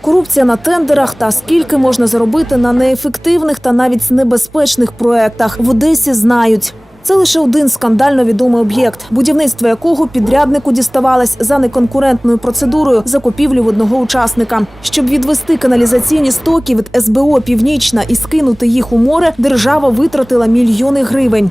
Корупція на тендерах та скільки можна заробити на неефективних та навіть небезпечних проектах в Одесі знають. Це лише один скандально відомий об'єкт, будівництво якого підряднику діставалось за неконкурентною процедурою закупівлі в одного учасника. Щоб відвести каналізаційні стоки від СБО Північна і скинути їх у море, держава витратила мільйони гривень.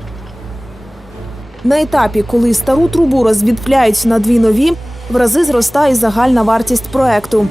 На етапі, коли стару трубу розвідпляють на дві нові, в рази зростає загальна вартість проекту.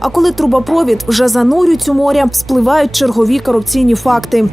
А коли трубопровід вже занурюють у море, спливають чергові корупційні факти.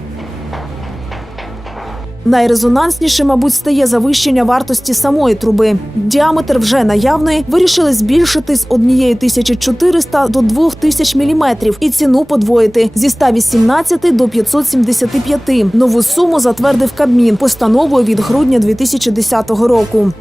Найрезонансніше, мабуть, стає завищення вартості самої труби. Діаметр вже наявної вирішили збільшити з 1400 до 2000 міліметрів і ціну подвоїти зі 118 до 575. Нову суму затвердив Кабмін постановою від грудня 2010 року.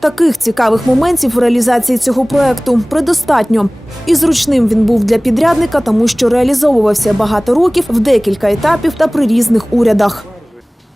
Таких цікавих моментів в реалізації цього проекту предостатньо. І зручним він був для підрядника, тому що реалізовувався багато років в декілька етапів та при різних урядах.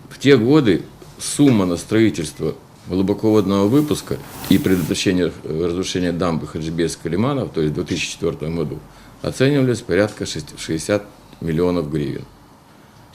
В те годы сумма на строительство глубоководного выпуска и предотвращение э, разрушения дамбы Хаджибеска-Лиманов, то есть в 2004 году, оценивались порядка шесть- 60 миллионов гривен.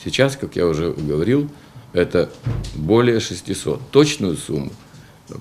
Сейчас, как я уже говорил, это более 600. Точную сумму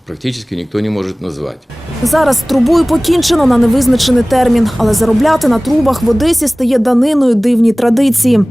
практически никто не может назвать. Зараз трубою покінчено на невизначений термін, але заробляти на трубах в Одесі стає даниною дивній традиції.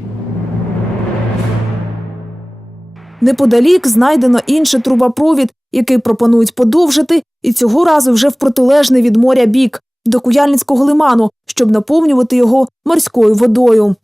Неподалік знайдено інший трубопровід, який пропонують подовжити, і цього разу вже в протилежний від моря бік до Куяльницького лиману, щоб наповнювати його морською водою.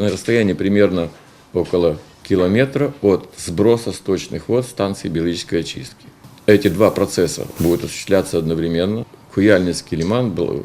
На расстоянии примерно около километра от сброса сточных вод станции биологической очистки Эти два процесса будут осуществляться одновременно. Хуяльницкий лиман был-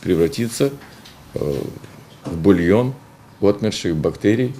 превратится э, в бульон отмерших бактерий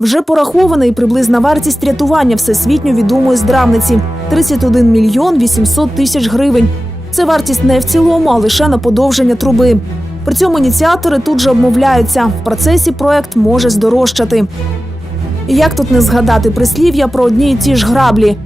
Вже порахована і приблизна вартість рятування всесвітньо відомої здравниці 31 мільйон 800 тисяч гривень. Це вартість не в цілому, а лише на подовження труби. При цьому ініціатори тут же обмовляються. В процесі проект може здорожчати. І як тут не згадати прислів'я про одні й ті ж граблі?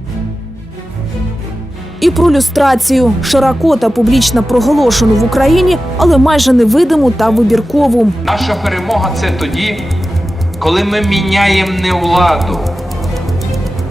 І про люстрацію широко та публічно проголошену в Україні, але майже невидиму та вибіркову. Наша перемога це тоді, коли ми міняємо не владу,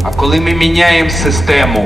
а коли ми міняємо систему.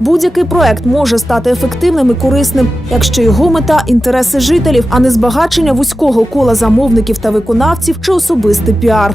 Будь-який проект може стати ефективним і корисним, якщо його мета інтереси жителів, а не збагачення вузького кола замовників та виконавців чи особистий піар.